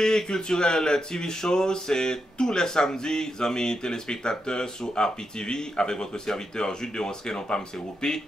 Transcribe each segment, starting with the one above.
Groupé culturel TV Show, c'est tous les samedis, amis téléspectateurs, sur RPTV, avec votre serviteur Jules de Onsque, non pas M. Groupé.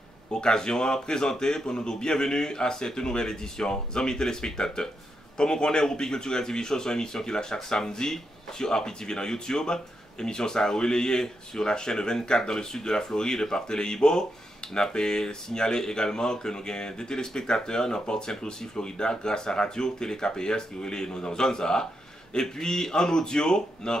Occasion à présenter pour nous dire bienvenue à cette nouvelle édition, amis téléspectateurs. Comme on connaît, Groupé culturel TV Show, c'est une émission qui est chaque samedi sur RPTV dans YouTube. Émission ça a relayé sur la chaîne 24 dans le sud de la Floride par Téléibo. Na pe sinyale egalman ke nou gen de telespektateur nan Port St. Lucie, Florida, grasa radio Tele-KPS ki wele nou nan zon Zaha. E pi an audio nan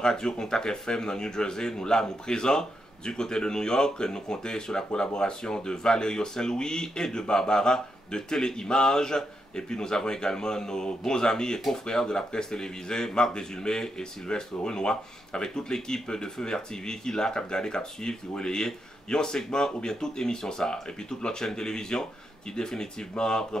Radio Contact FM nan New Jersey, nou la nou prezant. Du kote de New York, nou kontè sou la kolaborasyon de Valerio Saint-Louis et de Barbara de Tele-Image. Et puis nous avons également nos bons amis et confrères de la presse télévisée, Marc Desulmé et Sylvestre Renoir, avec toute l'équipe de Feu Vert TV qui l'a, cap gardé, cap suivre, qui relayait un segment ou bien toute émission ça. Et puis toute l'autre chaîne télévision qui définitivement prend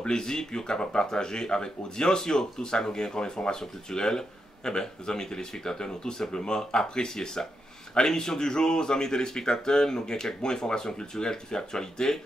plaisir, puis capable de partager avec audience, tout ça nous gagne comme information culturelle. Eh bien, nos amis téléspectateurs, nous tout simplement apprécier ça. À l'émission du jour, amis téléspectateurs, nous avons quelques bonnes informations culturelles qui fait actualité.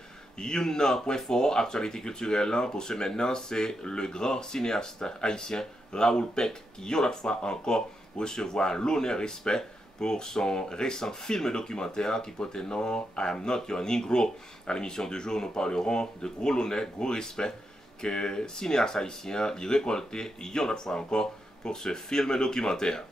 Un point fort, actualité culturelle pour ce maintenant, c'est le grand cinéaste haïtien Raoul Peck qui, une autre fois encore, recevoir l'honneur et respect pour son récent film documentaire qui porte nom I'm Not Your Negro. À l'émission du jour, nous parlerons de gros l'honneur, gros respect que cinéaste haïtien y récolté, une autre fois encore, pour ce film documentaire.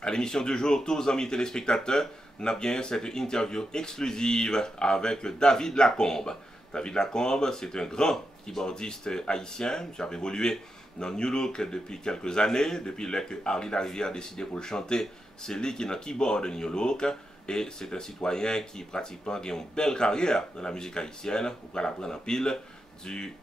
À l'émission du jour, tous amis téléspectateurs, nous avons bien cette interview exclusive avec David Lacombe. David Lacombe, c'est un grand keyboardiste haïtien. J'avais évolué dans New Look depuis quelques années, depuis que Harley Larivière a décidé pour le chanter. C'est lui qui est dans le keyboard de New Look. Et c'est un citoyen qui pratiquement a une belle carrière dans la musique haïtienne. Vous pouvez la prendre en pile du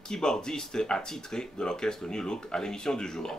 keyboardiste attitré de l'orchestre New Look à l'émission du jour.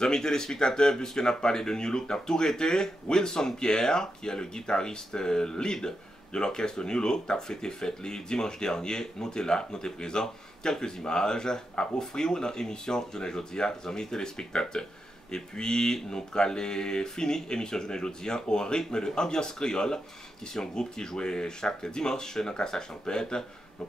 Amis téléspectateurs, puisque nous avons parlé de New Look, nous avons tout été. Wilson Pierre, qui est le guitariste lead de l'orchestre Nulo, tap fete fete li dimanche dernier, nou te la, nou te prezant, kelkez imaj ap ofri ou nan emisyon Jounen Jodia, zami telespektate. E pi nou prale fini emisyon Jounen Jodia ou ritme de Ambiance Kriol, ki si yon group ki jwe chak dimanche nan Kassa Champet, nou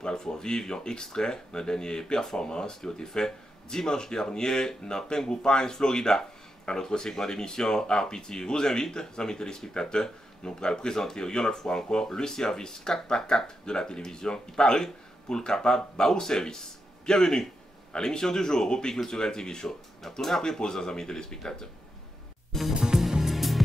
prale fò viv yon ekstrey nan denye performans ki ou te fe dimanche dernier nan Pengou Pines, Florida. Nan notre segment d'émission, Arpiti vous invite, zami telespektate, nous pourrons présenter une autre fois encore le service 4x4 de la télévision qui paraît pour le capable au service. Bienvenue à l'émission du jour au Pays Culturel TV Show. Nous tournons après pause, amis téléspectateurs.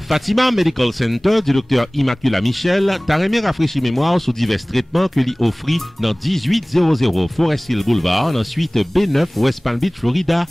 Fatima Medical Center du docteur Immacula Michel t'a remis rafraîchi mémoire sur divers traitements que lui offrit dans 1800 Forest Hill Boulevard, ensuite B9 West Palm Beach, Florida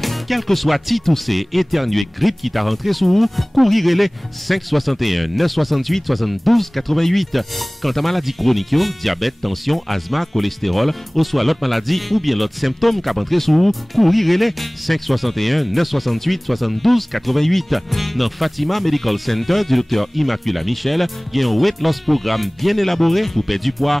quel que soit titoussé, éternué, grippe qui t'a rentré sous vous, courir les 561 968 72 88. Quant à maladie chronique, diabète, tension, asthme, cholestérol, ou soit l'autre maladie ou bien l'autre symptôme qui a rentré sous vous, courir les 561 968 72 88. Dans Fatima Medical Center du docteur Immacula Michel, a un weight loss programme bien élaboré pour perdre du poids,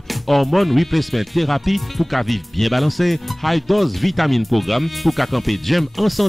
hormone replacement thérapie pour qu'à vivre bien balancé, high dose vitamine programme pour qu'à camper gem ensemble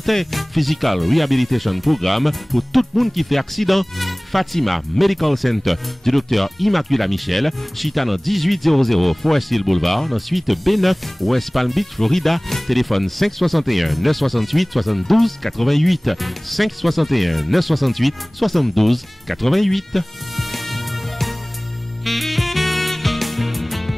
Physical Rehabilitation Programme pour tout le monde qui fait accident. Fatima Medical Center du docteur Immacula Michel, Chita 1800 Forest Hill Boulevard, ensuite B9 West Palm Beach, Florida. Téléphone 561 968 72 88 561 968 72 88.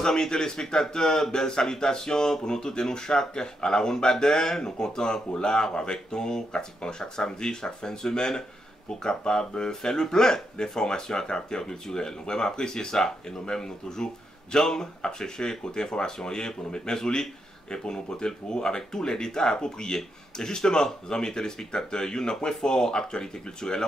Encore, amis téléspectateurs, belle salutation pour nous toutes et nous chaque à la Ronde Baden. Nous comptons pour l'art avec nous pratiquement chaque samedi, chaque fin de semaine pour capable faire le plein d'informations à caractère culturel. Nous vraiment apprécier ça et nous-mêmes nous toujours jam à chercher côté information pour nous mettre main au lit et pour nous porter le pour avec tous les détails appropriés. Et justement, amis téléspectateurs, il y a un point fort actualité culturelle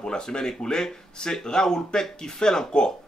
pour la semaine écoulée, c'est Raoul Peck qui fait encore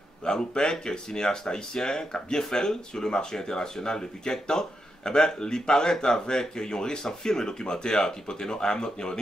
Peck, cinéaste haïtien, qui a bien fait sur le marché international depuis quelques temps, eh bien, il paraît avec un récent film documentaire qui porte nom I'm Not Your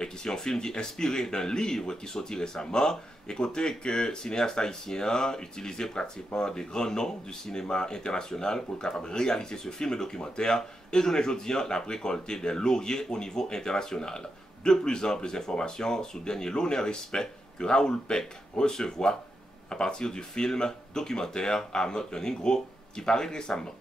et qui est un film inspiré d'un livre qui sorti récemment. Côté que cinéaste haïtien utilisait pratiquement des grands noms du cinéma international pour capable réaliser ce film documentaire et je aujourd'hui la récolté des lauriers au niveau international. De plus amples informations sur le dernier l'honneur respect que Raoul Peck recevoir à partir du film documentaire I'm Not Your Negro qui paraît récemment.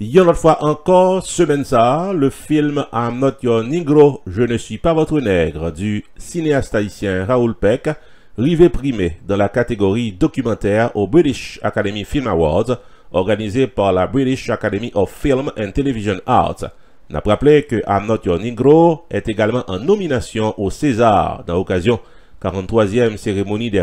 Yon autre fois encore, semaine ça, le film I'm Not Your Negro, Je ne suis pas votre nègre du cinéaste haïtien Raoul Peck, rivé primé dans la catégorie documentaire au British Academy Film Awards, organisé par la British Academy of Film and Television Arts. N'a rappelé que I'm Not Your Negro est également en nomination au César dans l'occasion 43e cérémonie des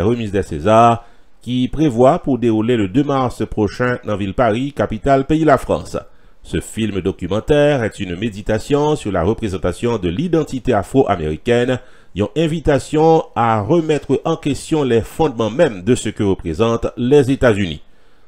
remises des Césars qui prévoit pour dérouler le 2 mars prochain dans Ville Paris, capitale pays la France. Ce film documentaire est une méditation sur la représentation de l'identité afro-américaine, une invitation à remettre en question les fondements même de ce que représentent les États-Unis.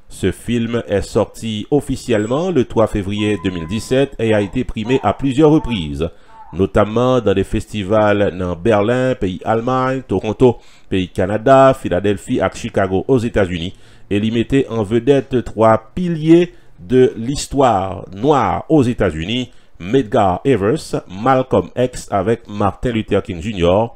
Ce film est sorti officiellement le 3 février 2017 et a été primé à plusieurs reprises notamment dans des festivals dans Berlin, pays Allemagne, Toronto, pays Canada, Philadelphie et Chicago aux États-Unis. Et mettait en vedette trois piliers de l'histoire noire aux États-Unis, Medgar Evers, Malcolm X avec Martin Luther King Jr.,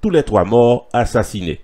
tous les trois morts assassinés.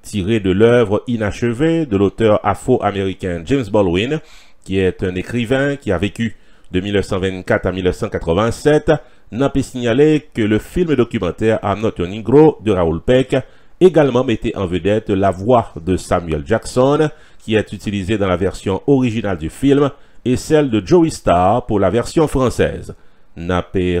Tiré de l'œuvre inachevée de l'auteur afro-américain James Baldwin, qui est un écrivain qui a vécu de 1924 à 1987, n'a pas signalé que le film documentaire I'm Not Your Negro de Raoul Peck également mettait en vedette la voix de Samuel Jackson, qui est utilisée dans la version originale du film, et celle de Joey Starr pour la version française. N'a pas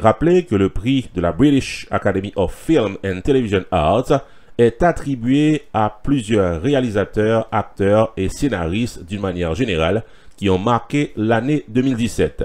rappelé que le prix de la British Academy of Film and Television Arts est attribué à plusieurs réalisateurs, acteurs et scénaristes d'une manière générale qui ont marqué l'année 2017.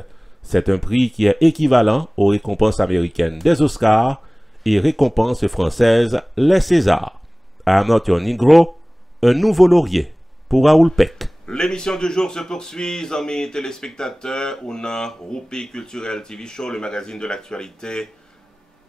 C'est un prix qui est équivalent aux récompenses américaines des Oscars et récompenses françaises les Césars. Your Negro, un nouveau laurier pour Raoul Peck. L'émission du jour se poursuit, amis téléspectateurs. On a Roupi Culturel TV Show, le magazine de l'actualité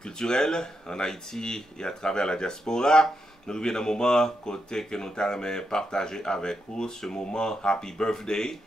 culturelle en Haïti et à travers la diaspora. Nous revenons un moment côté que nous avons partagé avec vous ce moment Happy Birthday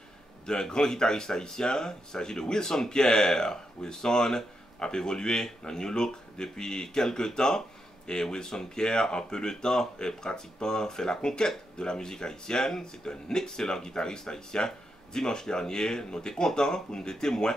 d'un grand guitariste haïtien. Il s'agit de Wilson Pierre. Wilson a évolué dans New Look depuis quelques temps. Et Wilson Pierre, en peu de temps, est pratiquement fait la conquête de la musique haïtienne. C'est un excellent guitariste haïtien. Dimanche dernier, nous étions contents pour nous des témoins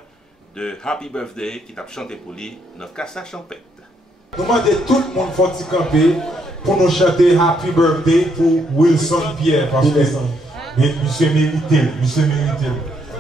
de Happy Birthday qui t'a chanté pour lui dans Cassa Champette. Nous demandons tout le monde faut camper pour nous chanter Happy Birthday pour Wilson Pierre. Parce que Men, msè merite, msè merite.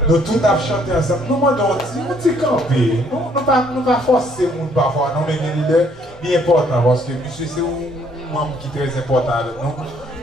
Nou tout ap chante ansam. Nou mwen don ti, mwen ti kampe. Nou pa fose moun pa fwa. Nou men gen lè, mi important. Voske msè se ou mwam ki trez important lè.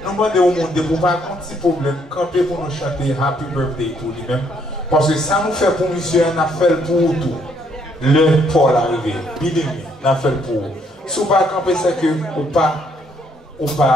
Nou mwen de ou moun de pou pa konti problem. Kampe pou nou chante happy birthday pou li men. Paske sa nou fè pou msè, nan fèl pou ou tou. Lè pou l'arrive. Bidemi, nan fèl pou ou. Sou pa kampe se ke ou pa ou pa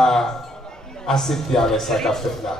asepte avè sa ka fèt la.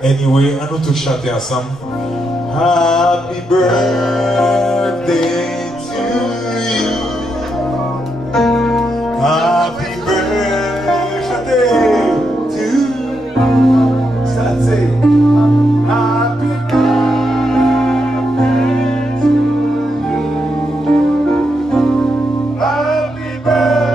Anyway, on nous tous chanter ensemble. Happy birthday to you. Happy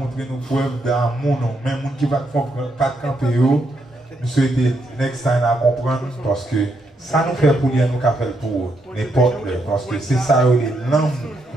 montré nos preuves d'amour. Même les gens qui ne font pas de camper, nous souhaitons next time à comprendre parce que ça nous fait pour nous, nous faire pour n'importe quoi. Parce que c'est ça, yo, les l'amour.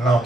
l'amour.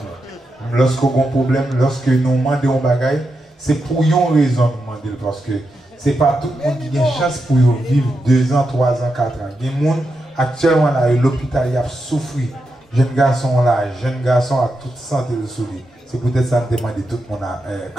Lorsque on a un problème, lorsque nous demandons un bagage, c'est pour une raison de demander. Parce que c'est pas tout le monde qui a une chance pour vivre 2 ans, 3 ans, 4 ans. Il y a des gens actuellement l'hôpital, a souffert. Jeune garçon là, jeune garçon à toute santé de souris. C'est peut-être ça que demande tout le monde à euh.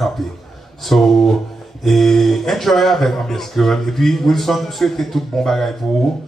So, et enjoy avec Ambiance Girl. Et puis, Wilson, nous souhaitons tout bon bagage pour vous.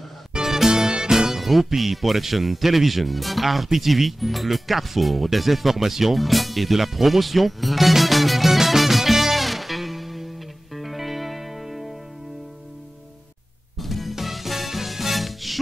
Rupi Production Television, RPTV, le carrefour des informations et de la promotion.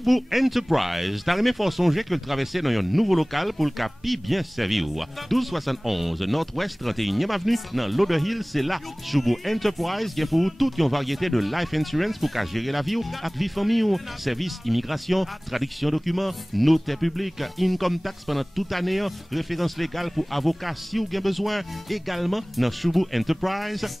Choubou Enterprise, remis fort songer que le traverser dans un nouveau local pour le capi bien servi. 1271 Nord-Ouest 31e Avenue, dans l'Oder Hill, c'est là. Choubou Enterprise, vient pour toute une variété de life insurance pour gérer la vie, avec vie famille, service immigration, traduction documents, notaire public, income tax pendant toute année, référence légale pour avocat si ou bien besoin. Également, dans Choubou Enterprise,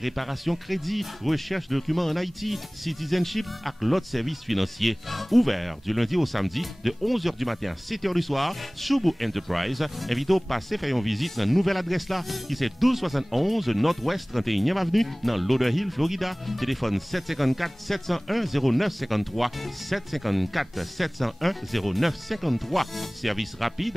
réparation crédit, recherche documents en Haïti, citizenship, avec l'autre service financier. Ouvert du lundi au samedi de 11h du matin à 7h du soir. Choubou Enterprise invite au passer faire une visite dans nouvelle adresse là qui c'est 1271 Nord-Ouest 31e Avenue dans Lauderhill, Florida. Téléphone 754 701 0953 754 701 0953. Service rapide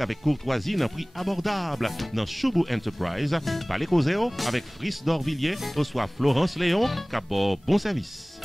avec courtoisie d'un prix abordable dans Choubou Enterprise. Parlez Coseo avec Fris d'Orvilliers, au soit Florence Léon, Capot Bon Service.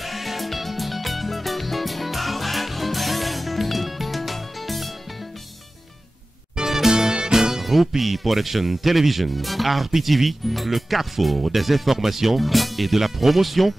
Rupi Production Television, RPTV, le carrefour des informations et de la promotion.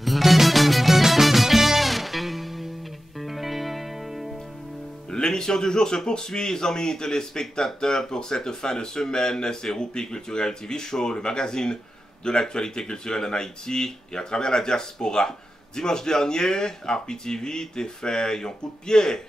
L'émission du jour se poursuit, amis téléspectateurs, pour cette fin de semaine. C'est Rupi Culturel TV Show, le magazine de l'actualité culturelle en Haïti et à travers la diaspora. Dimanche dernier, RPTV t'a fait un coup de pied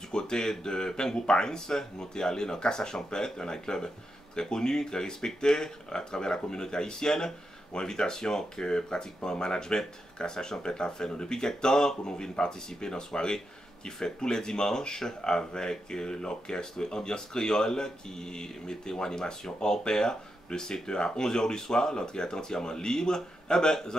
du côté de Pengou Pines. Nous sommes allés dans Casa Champette, un nightclub très connu, très respecté à travers la communauté haïtienne. Une invitation que pratiquement management Casa Champette a fait depuis quelques temps pour nous venir participer dans une soirée qui fait tous les dimanches avec l'orchestre Ambiance Créole qui mettait une animation hors pair de 7h à 11h du soir. L'entrée est entièrement libre. Eh bien,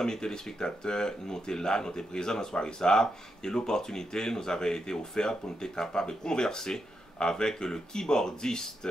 amis téléspectateurs, nous sommes là, nous sommes présents dans la soirée ça. Et l'opportunité nous avait été offerte pour nous être capables de converser avec le keyboardiste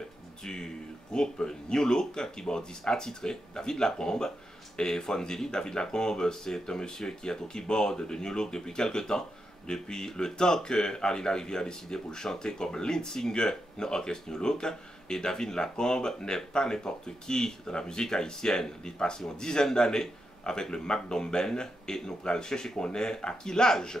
du groupe New Look, keyboardiste attitré, David Lacombe. Et Fondili, David Lacombe, c'est un monsieur qui est au keyboard de New Look depuis quelques temps depuis le temps que Ali Larivière a décidé pour le chanter comme lead singer dans l'orchestre New Look. Et David Lacombe n'est pas n'importe qui dans la musique haïtienne. Il passé une dizaine d'années avec le Mac Domben et nous pourrons chercher qu'on est à quel âge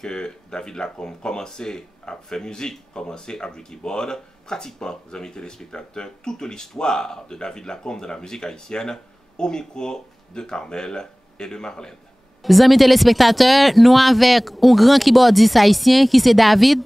que David Lacombe commençait à faire musique, commençait à jouer keyboard. Pratiquement, vous amis téléspectateurs, toute l'histoire de David Lacombe dans la musique haïtienne au micro de Carmel et de Marlène. Zami téléspectateurs, nous avec un grand keyboardiste haïtien qui c'est David.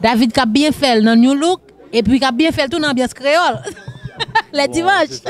David qui a bien fait dans New Look et puis qui a bien fait tout dans l'ambiance créole. Les dimanches.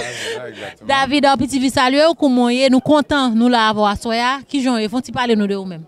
David, en petit salut, comment nous contents nous l'avoir à Soya. Qui j'en ai, font-ils parler nous de vous-même?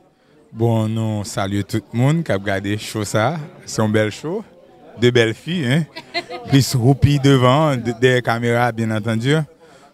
Bon, nous saluons tout le monde qui a regardé show ça. C'est un bel show. De belles filles, hein. Plus Roupi devant, des caméras, bien entendu.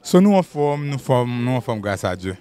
So nous en forme, nous forme, nous en forme grâce à Dieu.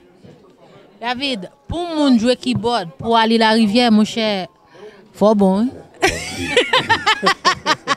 David, pour moun jouer keyboard, pour aller la rivière, mon cher, faut bon. Hein?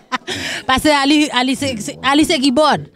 Parce que Ali, Ali, c'est Ali, c'est keyboard.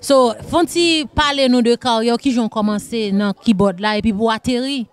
So, font-ils parler nous de carrière qui ont commencé dans keyboard là et puis pour dans?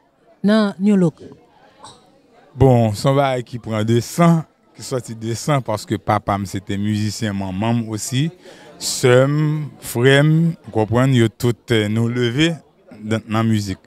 Bon, son va qui prend 200, qui sorti 200 parce que papa c'était musicien, maman aussi. Sem, frère, comprenez, ils tout nous levé dans la musique.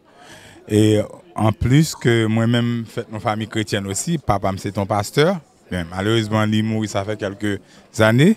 Et en plus que moi-même, fait une famille chrétienne aussi, papa c'est ton pasteur. Malheureusement, il mort, ça fait quelques années.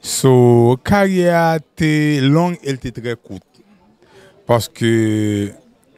So, carrière était longue, elle était très courte. Parce que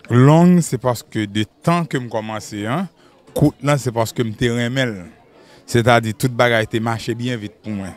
longue, c'est parce que de temps que je commençais, hein, courte c'est parce que je me C'est-à-dire, toute bagarre était marché bien vite pour moi.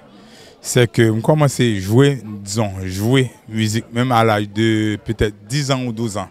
C'est que je commençais à jouer, disons, jouer musique, même à l'âge de peut-être 10 ans ou 12 ans.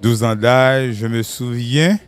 12 ans d'âge, je me souviens,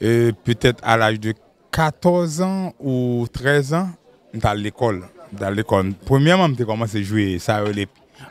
peut-être à l'âge de 14 ans ou 13 ans, dans l'école. Dans l'école. Premièrement, j'ai commencé à jouer ça, les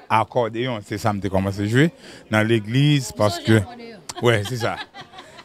accordéons, c'est ça que j'ai commencé à jouer dans l'église parce que. Ouais, c'est ça.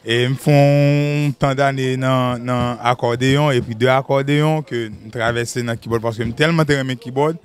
Et me font tant d'années dans l'accordéon et puis deux accordéons que je traversais dans le keyboard parce que je tellement aimé le keyboard.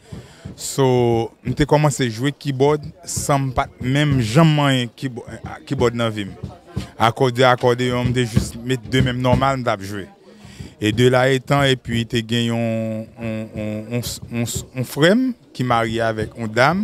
So, j'ai commencé à jouer keyboard sans pas même jamais keyboard, keyboard dans la vie. À cause l'accordéon, juste mettre deux mêmes normales, je jouer. E de la etan, e pi te gen yon on frem ki marye avèk on dam,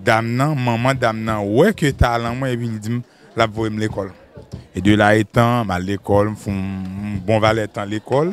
dam nan, maman dam nan, wè ke talan mwen, e pi li di m, la pou m l'ekol. E de la etan, ma l'ekol, m foun bon valetan l'ekol,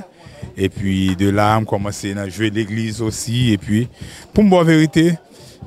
e pi de la m komanse nan jwe l'eglise osi, e pi pou m bon verite,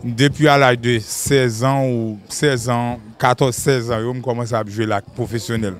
depi al aj de 16 an ou 16 an, 14-16 an, yo m komanse ap jwe lak profesyonel.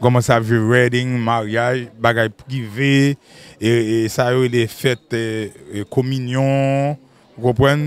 Goman sa vi wedding, maryaj, bagay prive, e, e sa yo le fet euh, e, kominyon, repwen.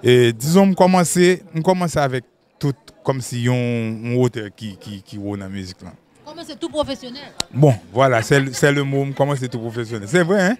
E, dizon m komanse, m komanse avèk tout kom si yon wote ki, ki, ki wou nan mizik lan. Komanse tout profesyonel? Bon, voilà, se le mou m komanse tout profesyonel. Se vre, hein?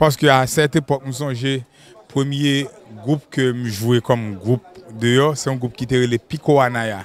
Paske a set epok m sonje, premier group ke m jwè kom group deyo, se yon group ki tere le Piko Anaya.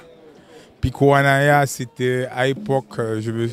Puis Kouanaya, c'était à l'époque, euh, je veux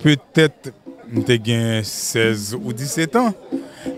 peut-être j'étais 16 ou 17 ans.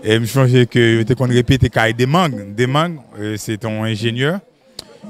Et me changer que j'étais qu'on répétait Kai Demang. Demang, euh, c'est un ingénieur.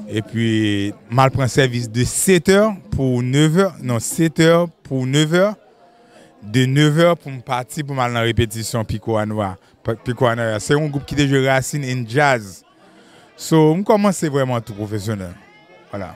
Et puis, mal prend service de 7 heures pour 9 heures. Non, 7 heures pour 9 heures. De 9 heures pour me partir pour mal en répétition Pico Anoa. Pico C'est un groupe qui déjoue racine en jazz. So, on commence vraiment tout professionnel. Voilà.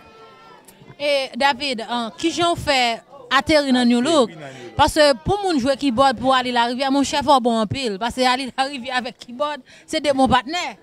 Et David, hein, qui j'en fait atterrir dans New Look? Parce que pour mon jouer keyboard pour aller la rivière, mon chef est bon en pile. Parce que aller la rivière avec keyboard, c'est de mon partenaire.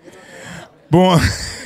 Bon.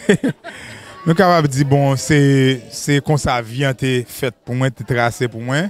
Nous capables dire, bon, c'est comme ça vie été faite pour moi, tracé pour moi.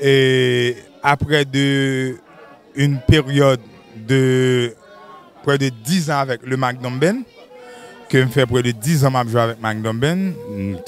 Et après de, une période de près de 10 ans avec le Magnum Ben, ke m fè pre de 10 an m apjou avèk Mark Domben.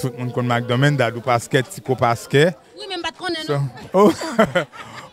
Tout moun kon Mark Domben, dadou paske, tiko paske. Oui, men pat konen so, nou. Oh,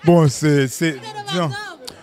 bon, se, se, diyon,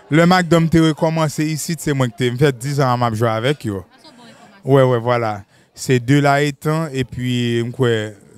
le Mark Domben te rekomanse isi, se mwen te m fè 10 an m apjou avèk yo. Ouais, ouais, voilà. Se de la etan, et puis m kwe,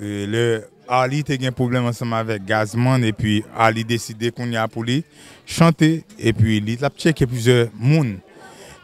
euh, le Ali te gen problem ansama avèk Gazman, et puis Ali deside kon ya pou li chante, et puis li tap cheke plize moun.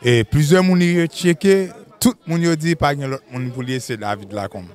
Et plize moun li cheke, tout le monde a dit pas qu'il l'autre monde pour lui, c'est David Lacombe.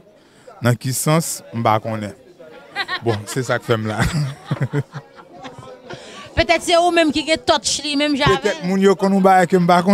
Dans quel sens, je ne connais Bon, c'est ça que je fais là. Peut-être c'est vous même qui est touch lui même jamais. Peut-être mon yo qu'on ba que m'ba.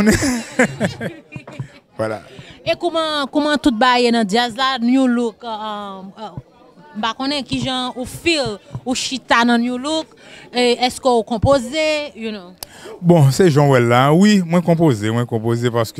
Voilà. Et comment, comment tout baille dans jazz là, New Look, euh, euh, bah connaît qui genre ou feel ou chita dans New Look, est-ce qu'on compose, you know? Bon, c'est Jean-Well là, oui, moi composé, moi composé parce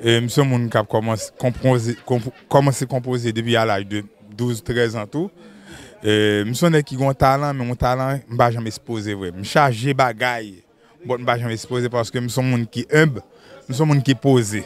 Mse moun kap komanse kompoze, kompoze, kompoze debi al aj de 12-13 an tou. Mse moun ek ki gon talan, men moun talan mba jam espose vwe. M chaje bagay, bot mba jam espose paske mse moun ki emb, mse moun ki pose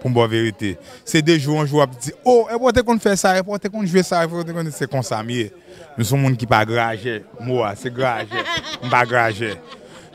pou mbo verite. Se de jou an jou ap di, oh, e pote kon fè sa, e pote kon jwe sa, e pote kon se konsamye. Mse moun ki pa graje, mwa se graje, mba graje.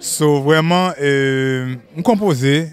So vreman, euh, m kompoze,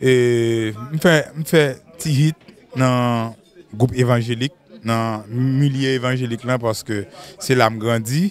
E, mwen fè ti hit nan goup evanjelik, nan milye evanjelik lan, paske se la m grandi,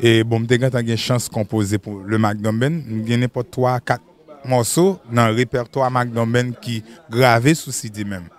e bon mte gantan gen chans kompoze pou le Magdamben, m genen po 3-4 morso nan repertoa Magdamben ki grave sou CD menm.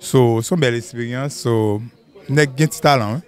So, son bel esperyans, so, nek gen ti talan, he?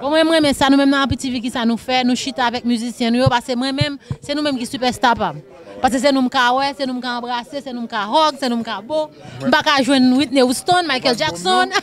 Bon, mwen mwen men sa nou men nan apiti vi ki sa nou fe, nou chita avek müzisyen nou yo, pase mwen men, se nou men ki superstar pa. Parce que c'est nous qui ouais, c'est nous qui embrasser, c'est nous qui hug, c'est nous qui beau. Je ne pas jouer Whitney Houston, Michael Jackson.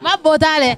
Ma allez.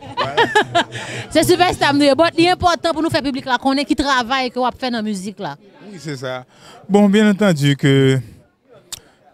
c'est superstar, mais l'important pour nous faire public là, qu'on est qui travaille, qu'on fait dans la musique là c'est ça. Bon, bien entendu que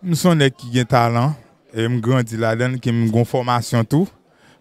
nous sommes des qui ont talent et je grandis là-dedans, qui ont une formation tout,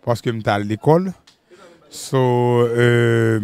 parce que je suis à l'école. So, euh,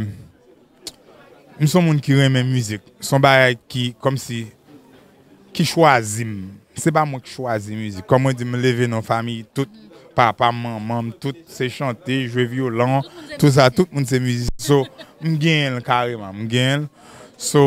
M son moun ki remen müzik. Son baye ki, kom si, ki chwazim. Se ba moun ki chwazi müzik. Kom moun di m leve nan fami, tout, papa, maman, tout se chante, jwe violon, tout sa, tout moun se müzik. So, m gen l kareman, m gen l. So,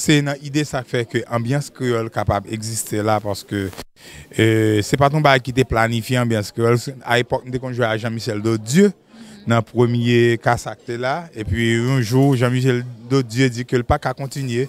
se nan ide sa fe ke ambyans kriol kapab egziste la, paske euh, se paton baye ki te planifi ambyans kriol. A epok, m de konjwe a Jean-Michel Dodieu, nan premye kasakte la, epi yon jou, Jean-Michel Dodieu di ke l pa ka kontinye,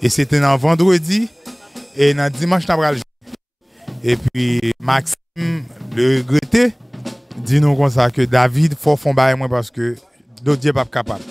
e sete nan vendredi, e nan dimanche nan pral joun. Epi Maxime le regrete, di nou kon sa ke David fò fon bare mwen paske Dodieu pap kapap.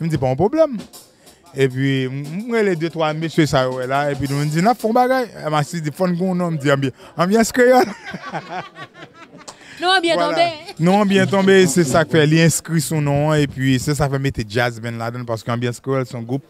Yon di pa an problem. Epi mwen le 2-3 meswe sa yo e la, epi nou yon di na fon bare, e Maxime di fon kon nou, mwen di ambyen skreyon. Ambyans kreol. Nou ambyen tombe. Nou ambyen tombe, se sa fe li inskri sou nou, e pi se sa fe mette jazz ben la den, paske ambyans kreol son goup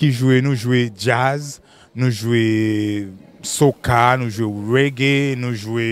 ki jwe, nou jwe jazz, nou jwe soka, nou jwe reggae, nou jwe,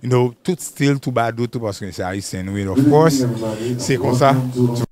you know, tout stil, tout badou, tout paske se a yi sen nou, of course, se kon sa,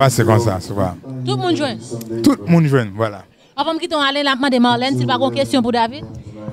se kon sa, se kon sa. Tout moun jwen? Tout moun jwen, wala. Avam ki ton ale lampman de Marlene, sil pa kon kesyon pou David?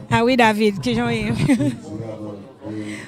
Ah oui, David, ki jan yon.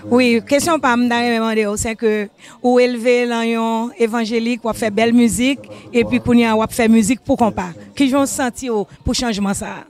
Oui, kesyon pa m dare mèman de yo, se ke ou elve lan yon evanjelik, wap fè bel müzik, epi koun yon wap fè müzik pou kompa. Ki jan senti yo pou chanjman sa?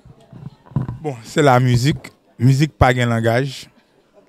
Bon, se la müzik, müzik pa gen langaj,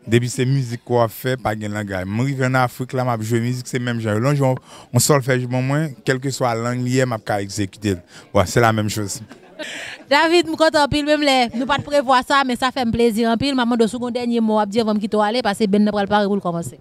debi se müzik wap fè, pa gen langaj. Mwen rive nan Afrik la, map jwe müzik, se mèm jan. Lon joun, on sol fèj bon mwen, kelke so a lang liye, map ka ekzekute. Wè, se la mèm chos. David, mou kontan pil mèm lè, nou pat prevoa sa, men sa fèm plezir an pil, maman do sou kon denye mou ap di avam ki to ale, pase ben ne pral pare pou l'komanse.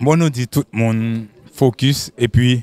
Bon nou di tout moun fokus, e pi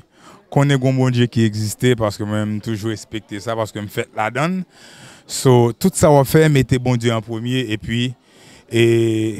konen goun bon diye ki egziste, paske mwen toujou respekte sa, paske mwen fèt la dan. So, tout sa wap fè, mette bon diye an pwemye, e pi, e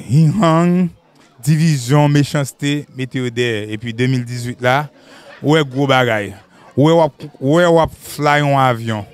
hin hang, divizyon, mechansite, mette yo der, e pi 2018 la, wè gwo bagay, wè wap fly yon avyon,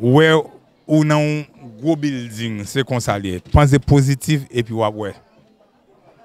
wè ou nan gwo building, se konsalye. Panse pozitif, epi wap wè.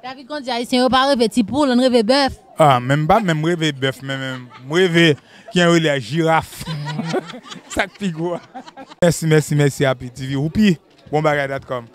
David kon di a, isen yo pa reve ti pou, lon reve bèf. Ah, ba men mreve bèf, men men mreve kyen wè la jiraf. Sak pi gwa. Mersi, mersi, mersi api TV. Oupi, bonbagay.com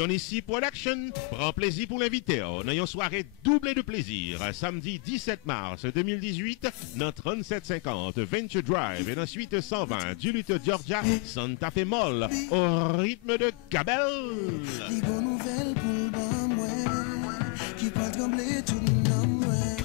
Dionyssi Production prend plaisir pour l'inviter dans une soirée doublée de plaisir. Samedi 17 mars 2018, dans 3750 Venture Drive et dans suite 120 Duluth, Georgia, Santa Fe Mall, au rythme de Gabel.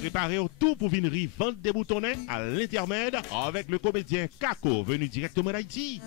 Préparez au tout pour venir vendre des boutonnets à l'intermède avec le comédien Kako venu directement d'Haïti.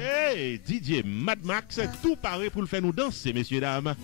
Hey, DJ Mad Max, tout paraît pour le faire nous danser, messieurs, dames.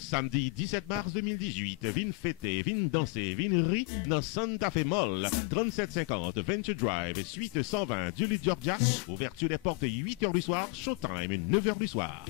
Samedi 17 mars 2018, vin fêter, vin danser, vin rire dans Santa Fe Mall, 3750 Venture Drive, suite 120 Duluth, Georgia. Ouverture des portes 8h du soir, showtime 9h du soir.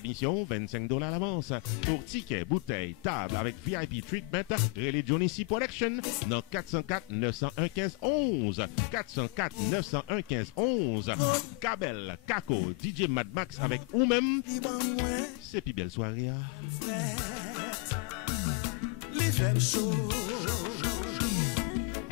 Admission 25 dollars à l'avance. Pour tickets, bouteilles, table avec VIP treatment, Relay Johnny C Production dans 404 901 15 11. 404 901 15 11. Kabel, Kako, DJ Mad Max avec ou même. C'est puis belle soirée. hein. Li fèm chou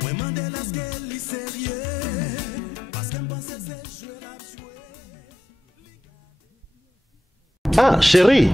Mwen mande laske li serye Ah, chérie,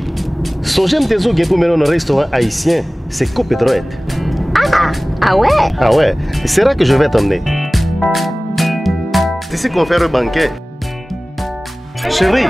songez me tezo gen pou menon un restaurant haïtien, c'est Copedroit. Ah ouais? Ah ouais, c'est là que je vais t'emmener. C'est ici qu'on fait le banquet. Chérie,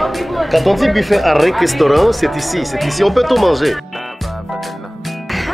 quand on dit buffet à restaurant, c'est ici, c'est ici, on peut tout manger.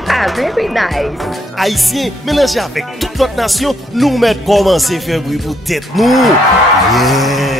Ah, very nice. Haïtien, mélangé avec toute notre nation, nous mettre commencer à faire bruit pour tête nous? Yeah.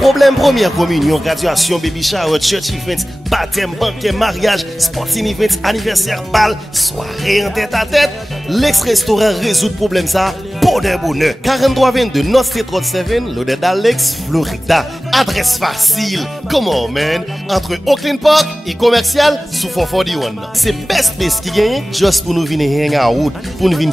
Problème première communion, graduation, baby shower, church events, baptême, banquet, mariage, sporting events, anniversaire, bal, soirée en tête à tête. L'ex-restaurant résout problème ça. Bonheur, bonheur. 4322 North State Road 7, loadé d'Alex, Florida. Adresse facile. Come on, man. Entre Oakland Park et commercial sous 441. C'est best place qui gagne juste pour nous venir hang out, pour nous venir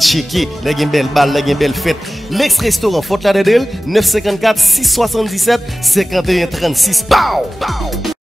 checker les belle balle, les belle fête. L'ex-restaurant Fort Lauderdale, 954 677 51 36. Pow! Pow!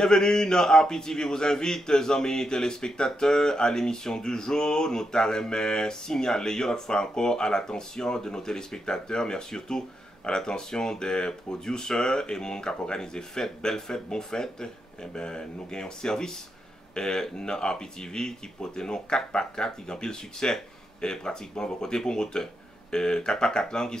Bienvenue dans RPTV vous invite, amis téléspectateurs, à l'émission du jour. Nous t'arrêtons signaler une fois encore à l'attention de nos téléspectateurs, mais surtout à l'attention des producteurs et monde qui a organisé fête, belle fête, bon fête. Eh ben, nous gagnons service eh, dans RPTV qui porte non 4x4 qui gagne pile succès et pratiquement vos côté promoteur. Euh, 4x4 là qui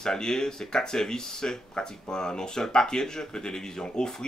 s'allie, c'est quatre services pratiquement non seul package que télévision offre.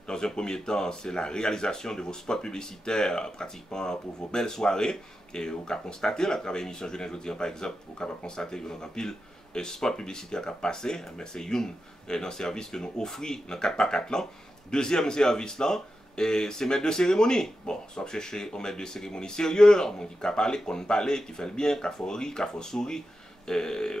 Dans un premier temps, c'est la réalisation de vos spots publicitaires pratiquement pour vos belles soirées. Et vous pouvez constater, à travers l'émission Julien Jodien par exemple, vous pouvez constater que nous avons pile de spots publicitaires qui ont passé. Mais c'est euh, le service que nous offrons dans 4x4 là. Deuxième service là, et c'est maître de cérémonie. Bon, soit chercher un maître de cérémonie sérieux, un monde qui peut parler, qui parler, qui fait le bien, qui fait rire, qui fait sourire. Euh,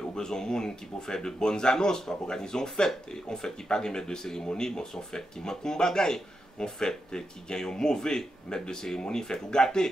ou bezon moun ki pou fè de bon anons pa pou organizon fèt on fèt ki pa gen mèd de seremoni bon son fèt ki mankoun bagay on fèt ki gen yon mouvè mèd de seremoni fèt ou gâte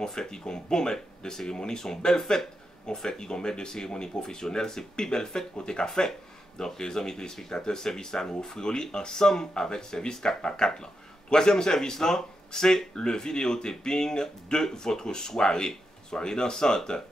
on fèt ki kon bon mèd de seremoni son bel fèt on fèt ki kon mèd de seremoni profesyonel se pi bel fèt kote ka fèt donk les amis telespektateurs servis sa nou frioli ansam avèk servis 4x4 lan troasyem servis lan se le videotaping de votre soare soare dansante.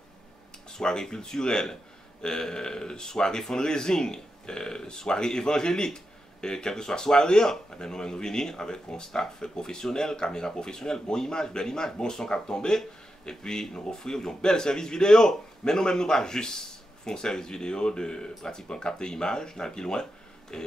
Soirée culturelle, euh, soirée fundraising, euh, soirée évangélique, euh, quelle que soit soirée, eh bien, nous nous venons avec un staff professionnel, caméra professionnelle, bonne image, belle image, bon son qui tombé, et puis nous offrir un bel service vidéo. Mais nous-mêmes, nous pas juste un service vidéo de pratiquement capter image, loin,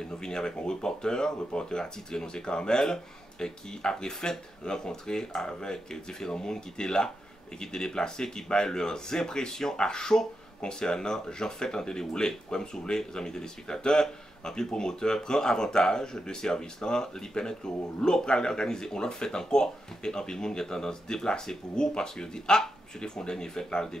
nous venons avec un reporter, reporter attitré nous c'est Carmel, et qui après fête rencontrer avec différents mondes qui étaient là et qui étaient déplacés, qui baillent leurs impressions à chaud concernant Jean-Fête en déroulé. Comme vous voulez, amis téléspectateurs, en pile promoteur prend avantage de service là, lui permettre que l'opéra organiser on l'autre fête encore et en pile monde qui a tendance à déplacer pour vous parce qu'il dit ah, je te fais une dernière fête là, des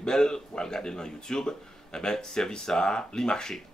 belles, ou à regarder dans YouTube, eh bien, service ça, lui marché.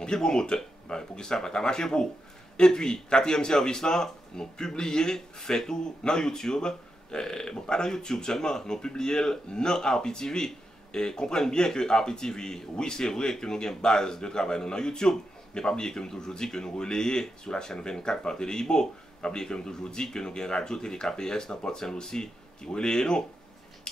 En pile promoteur, ben, pour que ça va marcher pour vous. Et puis, quatrième service là, nous publier, fait tout dans YouTube. eh, bon, pa nan YouTube selman, nou publie el nan RPTV. E komprenn bien ke RPTV, oui se vre ke nou gen base de travay nou nan YouTube, me pa bliye ke m toujou di ke nou releye sou la chen 24 par Teleibo, pa bliye ke m toujou di ke nou gen radio Tele KPS nan Port Saint-Lucie ki releye nou,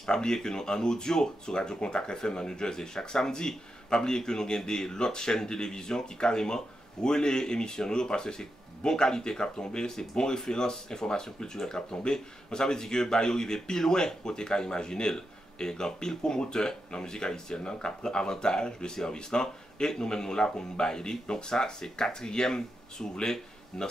pa bliye ke nou an audio sou Radio Contact FM nan New Jersey chak samdi, pa bliye ke nou gen de lot chen televizyon ki kareman releye emisyon nou, parce se bon kalite kap tombe, se bon referans informasyon kulturel kap tombe, nou sa ve di ke bayo rive pi loin kote ka imajinel, e gan pil promoteur nan müzik Haitien nan kap pre avantaj de servis lan, e nou men nou la pou nou baye li, donk sa se katriyem sou vle nan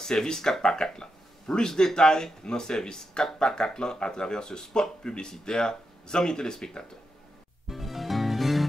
servis 4x4 la. Plus detay nan servis 4x4 la a traver se spot publiciter zanmi telespektateur.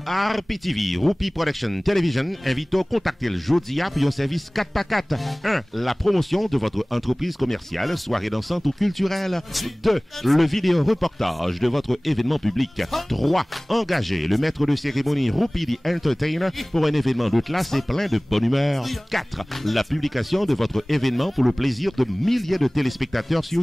RPTV, Roupi Production Television, invite à contacter le Jodia pour un service 4x4. 1. La promotion de votre entreprise commerciale, soirée dansante ou culturelle. 2. Le vidéo reportage de votre événement public. 3. Engager le maître de cérémonie Roupi the Entertainer pour un événement de classe et plein de bonne humeur. 4. La publication de votre événement pour le plaisir de milliers de téléspectateurs sur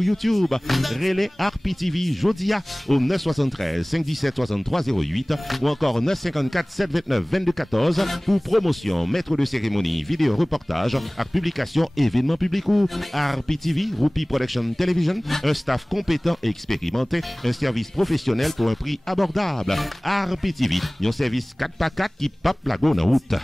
YouTube. Relais RPTV Jodia au 973 517 63 08 ou encore 954 729 22 14 pour promotion, maître de cérémonie, vidéo reportage, art publication, événement public ou RPTV, Roupi Production Television, un staff compétent et expérimenté, un service professionnel pour un prix abordable. RPTV, un service 4x4 qui pape la go en route.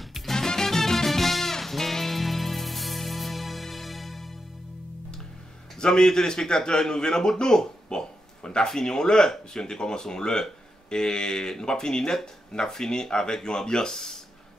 Amis téléspectateurs, nous venons à bout de nous. Bon, on a fini on l'heure, qu'on commencé on l'heure. E nou pa fini net, na fini avèk yon ambyans.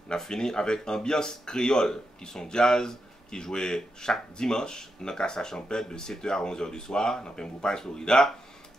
Na fini avèk ambyans kriol, ki son jazz, ki jwè chak dimanche, nan kasa champèd de 7 a 11 or du swar, nan Pemboupan, Florida.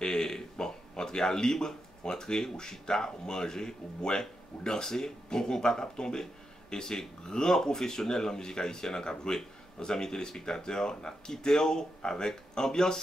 E bon, antre a libre, antre ou chita, ou manje, ou bwen, ou danse, bon kon pa kap tombe. E se gran profesyonel nan mouzik haisyen nan kap jwè. Nou zami telespektateur, na kite yo avèk ambyans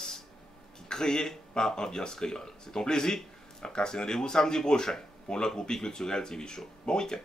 ki kreye par ambyans kriol. Se ton plezi. Nap kase rendez-vous samedi prochain pour l'autre Roupi Culturel TV Show. Bon week-end!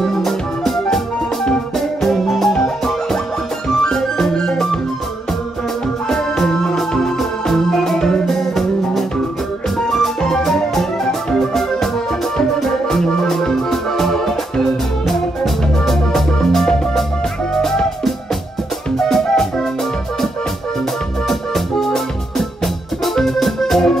Bon,